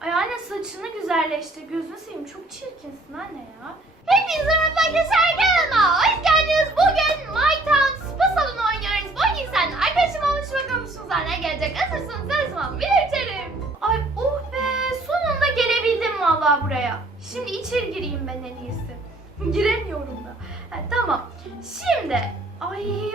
Ay anne saçını güzelleştir. Gözünü seveyim. Çok çirkinsin anne ya. Hepinize arkadaşlar kanalıma hoş geldiniz. Bugün My Town Spa Salonu oynuyoruz. Bugün sen arkadaşım olmuş bakalım başımıza ne gelecek. Hazırsanız her zaman belirtelim. Ay oh be sonunda gelebildim vallahi buraya. Şimdi içeri gireyim ben en iyisi. Giremiyorum da. Ha, tamam. Şimdi ay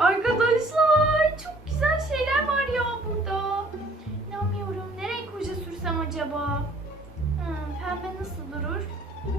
arkadaşlar çok güzel şeyler var ya pembe nasıl durur?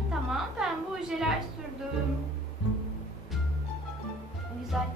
Tamam pembe ojeler sürdüm. Güzel.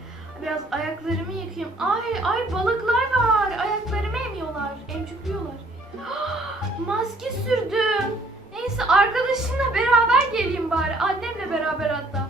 Biraz ayaklarımı yıkayayım. Ay ay balıklar var. Ayaklarımı emiyorlar. Emcükliyorlar. Maske sürdüm. Neyse arkadaşımla beraber geleyim bari. Annemle beraber hatta.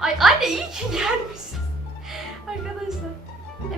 Ay anne iyi ki gelmişiz. Arkadaşlar.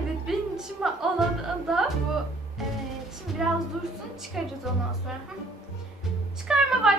Evet benim içime olan da bu. Evet şimdi biraz dursun çıkarız ondan sonra.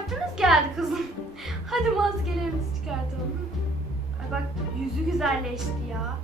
Vaktiniz geldi kızım. Hadi maskelerimizi çıkartalım. Ay bak yüzü güzelleşti ya.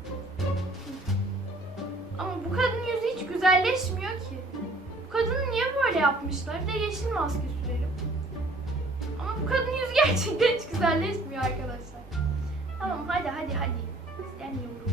Ama bu kadının yüzü hiç güzelleşmiyor ki. Bu kadını niye böyle yapmışlar? Bir de yeşil maske sürelim. Ama bu kadının yüzü gerçekten hiç güzelleşmiyor arkadaşlar. Tamam hadi hadi hadi. İstemiyorum.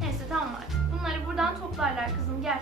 Neyse tamam artık. Bunları buradan toplarlar kızım gel.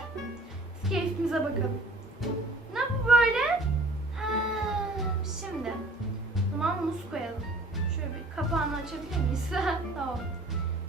Biz keyfimize bakalım. Ne bu böyle? Şimdi. O zaman muz koyalım. Şöyle bir kapağını açabilir miyiz? tamam.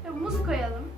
Ve muz koyalım.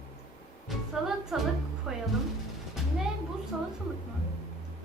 Salatalık koyalım. Ne bu salatalık mı?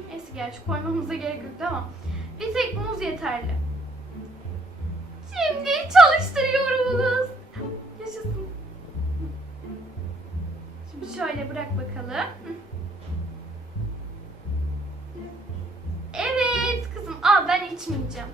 Neyse gerçi koymamıza gerek yok tamam. Bir tek muz yeterli. Şimdi çalıştırıyoruz. Yaşasın. Şimdi şöyle bırak bakalım. Evet kızım al ben içmeyeceğim.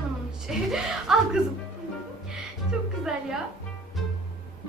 Canımın içi. al kızım. Çok güzel ya.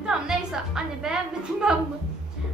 Tamam neyse anne beğenmedim ben bunu.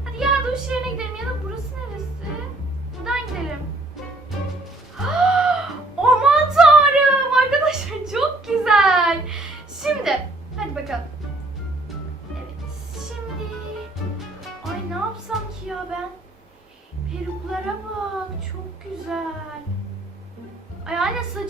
Hadi ya duş yerine gidelim ya da burası neresi? Buradan gidelim.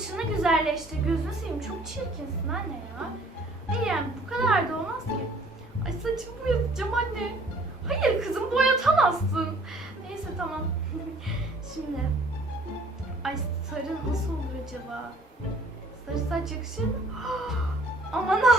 Saçını güzelleştir. Gözünü seveyim çok çirkinsin anne ya. Hayır yani bu kadar da olmaz ki. Ay saçımı boyatacağım anne. Hayır kızım boyatamazsın. Neyse tamam. Şimdi. Ay sarı nasıl olur acaba? Sarı saç yakışır mı? Aman ha.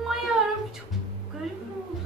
Aman yarabbim çok garip oldu.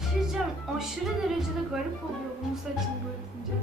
Bir şey diyeceğim. Aşırı derecede garip oluyor bunun saçını boyatınca.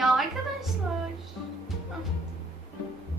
Ya arkadaşlar?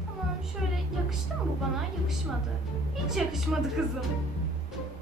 Tamam şöyle yakıştı mı bu bana? Yakışmadı. Hiç yakışmadı kızım.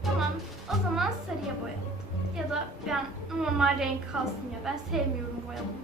Tamam o zaman sarıya boyayalım. Ya da ben normal renk kalsın ya. Ben sevmiyorum boyalım.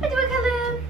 Hadi bakalım.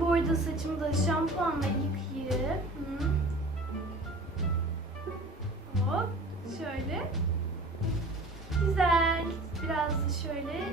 Bu arada saçımı da şampuanla yıkayayım. Hı. Hop şöyle. Güzel. Biraz da şöyle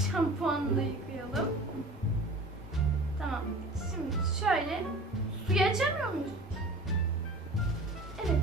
şampuanla yıkayalım. Tamam. Şimdi şöyle suyu açamıyor muyuz? Evet.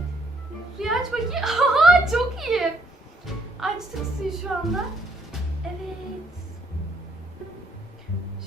Suyu aç bakayım. Aha çok iyi. Açtık suyu şu anda. Evet.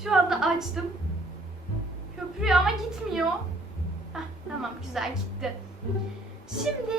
Şu anda açtım. Köpürüyor ama gitmiyor. Heh, tamam güzel gitti. Şimdi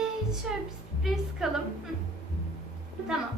şöyle bir sprey sıkalım. Tamam.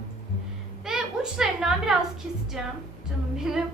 Ve uçlarından biraz keseceğim. Canım benim.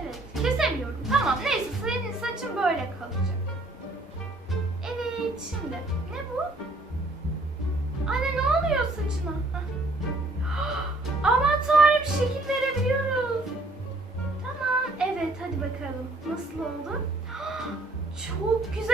Evet kesemiyorum. Tamam neyse senin saçın böyle kalacak. Evet şimdi. Ne bu? Anne ne oluyor saçına? Aman tanrım şekil verebiliyoruz. Tamam evet hadi bakalım. Nasıl oldu? Çok güzel.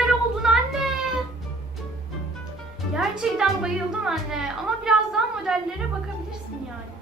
Gerçekten bayıldım anne. Ama biraz daha modellere bakabilirsin yani.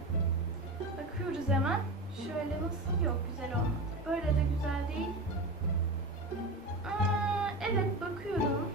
Bakıyoruz hemen. Şöyle nasıl? Yok güzel olmadı. Böyle de güzel değil. Aa, evet bakıyorum.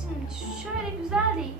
Şimdi şöyle güzel değil.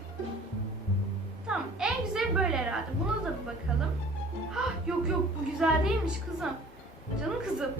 Tamam en güzel böyle herhalde. Buna da bir bakalım. Hah, yok yok bu güzel değilmiş kızım. Canım kızım.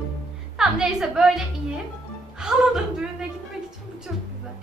Tamam neyse böyle iyi. Halanın düğününe gitmek için bu çok güzel.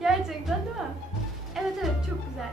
Gerçekten değil mi? Evet evet çok güzel.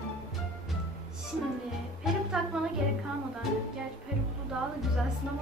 Şimdi peruk takmana gerek kalmadı anne. Gerçi peruklu daha da güzelsin ama.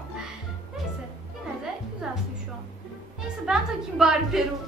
Neyse yine de güzelsin şu an. Neyse ben takayım bari peruğu.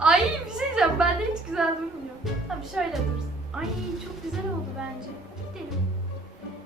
Ay bir şey diyeceğim bende hiç güzel durmuyor. Tamam şöyle dursun. Ay çok güzel oldu bence. Gidelim.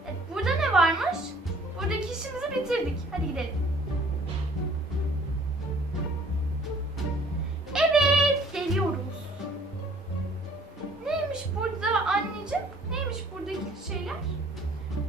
Evet, burada ne varmış? Buradaki işimizi bitirdik. Hadi gidelim. Şeyler?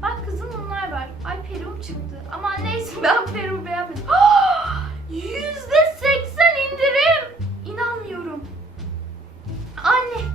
Bak kızım bunlar var. Ay peruğum çıktı. Ama neyse ben peruğu beğenmedim. Yüzde seksen indirim. İnanmıyorum. Anne,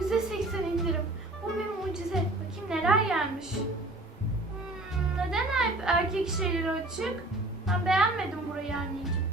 yüzde seksen indirim. Bu bir mucize. Bakayım neler gelmiş. Hmm, neden hep erkek şeyleri açık? Ben beğenmedim burayı anneciğim.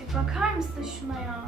Bir bakar mısın şuna ya?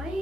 Ay.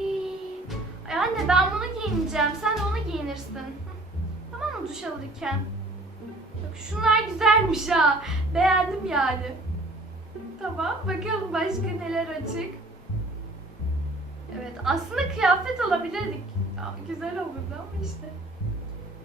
Ay anne ben bunu giyineceğim. Sen de onu giyinirsin. Duş alırken? Bak şunlar güzelmiş ha. Beğendim yani. Tamam bakalım başka neler açık. Evet aslında kıyafet alabilirdik. Ya, güzel olurdu ama işte.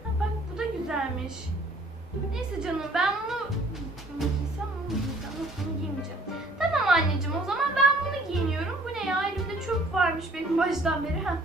Ha, bak bu da güzelmiş. Neyse canım ben bunu giysem bunu giysem bunu giymeyeceğim. Tamam anneciğim o zaman ben bunu giyiniyorum. Bu ne ya elimde çöp varmış benim baştan beri. Ha.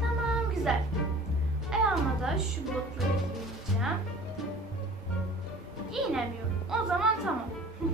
Tamam güzel. Ayağıma da şu botları giyeceğim. Giyinemiyorum. O zaman tamam.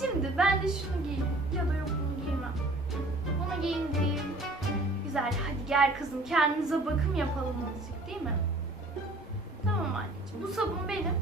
Şimdi ben de şunu giyeyim. Ya da yok bunu giymem. Bunu giyindim. Güzel. Hadi gel kızım kendimize bakım yapalım azıcık değil mi? Tamam anneciğim. Bu sabun benim.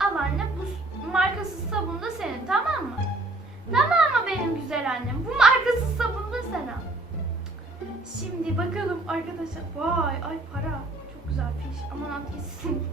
Al anne. Bu markasız sabun da senin tamam mı? Tamam mı benim güzel annem? Bu markasız sabun da sen. Şimdi bakalım arkadaşlar. Vay ay para. Çok güzel fiş. Aman at gitsin.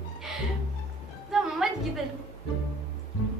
tamam hadi gidelim.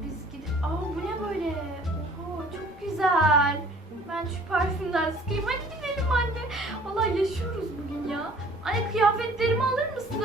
Biz gidelim. Aa bu ne böyle? Oha çok güzel. Ben şu parfümden sıkayım. Hadi gidelim anne. Valla yaşıyoruz bugün ya. Anne kıyafetlerimi alır mısın?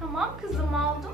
Tamam kızım aldım.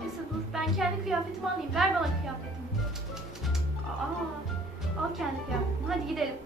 Neyse dur ben kendi kıyafetimi alayım. Ver bana kıyafetimi. Aa, al kendi kıyafetimi. Hadi gidelim.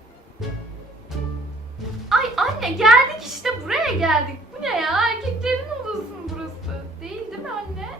Ay anne geldik işte buraya geldik. Ne ya? Erkeklerin odası mı burası? Değil değil mi anne?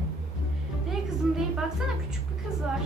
Değil kızım değil. Baksana küçük bir kız var.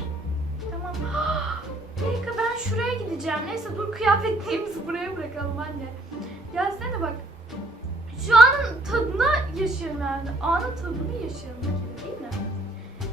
Tamam. Dakika ben şuraya gideceğim. Neyse dur kıyafetlerimizi buraya bırakalım anne. Gelsene bak. Şu anın tadına yaşayalım yani. Anın tadını kere, değil mi?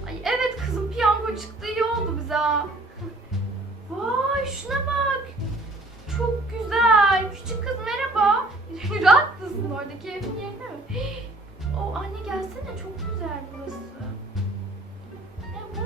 Ay evet kızım piyango çıktı iyi oldu bize. Vay şuna bak. Çok güzel. Küçük kız merhaba. Rahat mısın orada? Keyfin yerinde mi? O anne gelsene çok güzel burası. Ne bu?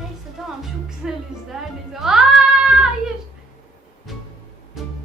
Neyse tamam çok güzel her neyse. Aa, hayır.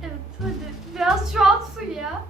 Evet hadi biraz çoğalt suyu ya.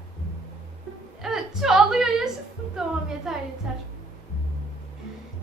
Evet çoğalıyor yaşasın. Tamam yeter yeter.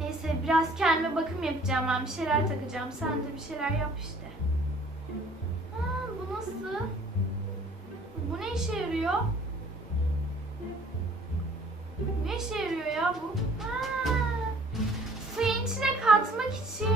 Neyse biraz kendime bakım yapacağım ben bir şeyler takacağım. Sen de bir şeyler yap işte. Nasıl? Bu ne işe yarıyor? Ne işe yarıyor ya bu? Suyun içine katmak için.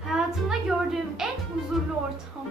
Hayatımda gördüğüm en huzurlu ortam.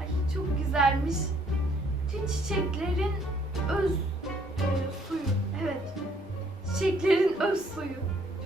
Ay çok güzelmiş. Tüm çiçeklerin öz e, suyu. Evet. Çiçeklerin öz suyu.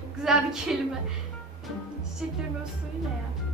Çok güzel bir kelime. Çiçeklerin öz suyu ne ya?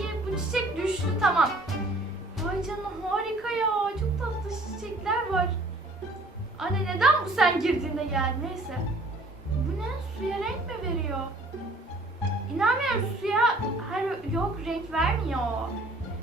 İyi bu çiçek düştü tamam. Vay canına harika ya. Çok tatlı çiçekler var. Anne neden bu sen girdiğinde geldi? Neyse. Bu ne? Suya renk mi veriyor? İnanmıyorum suya her yok renk vermiyor.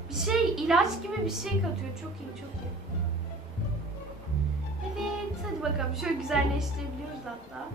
Bir şey ilaç gibi bir şey katıyor. Çok iyi çok iyi. Evet hadi bakalım şöyle güzelleştirebiliyoruz hatta.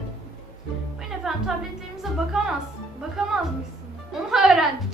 Buyurun efendim tabletlerimize bakamaz, bakamaz mısınız? Onu öğrendik.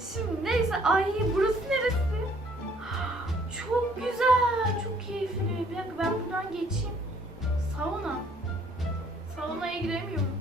Şimdi neyse ay burası neresi? Çok güzel, çok keyifli. Bir dakika ben buradan geçeyim. Sauna. Saunaya giremiyorum.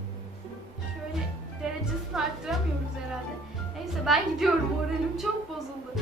Şöyle derecesini arttıramıyoruz herhalde. Neyse ben gidiyorum. Moralim çok bozuldu.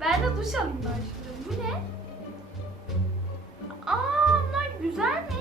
Ben de duş alayım ben şurada. Bu ne? Aa bunlar güzelmiş.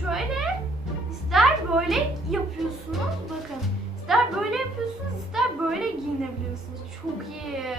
şöyle ister böyle yapıyorsunuz bakın. İster böyle yapıyorsunuz ister böyle giyinebiliyorsunuz. Çok iyi.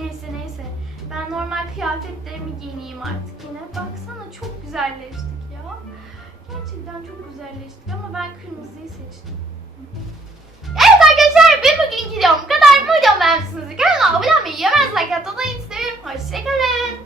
Neyse neyse. Ben normal kıyafetlerimi giyineyim artık yine. Baksana çok güzelleştik ya. Gerçekten çok güzelleştik ama ben kırmızıyı seçtim. Evet arkadaşlar bir bugünkü videom bu kadar. Bu videomu beğenmişsiniz. Kanalıma abone olmayı, yorumlarınızı like atmayı isterim. Hoşçakalın.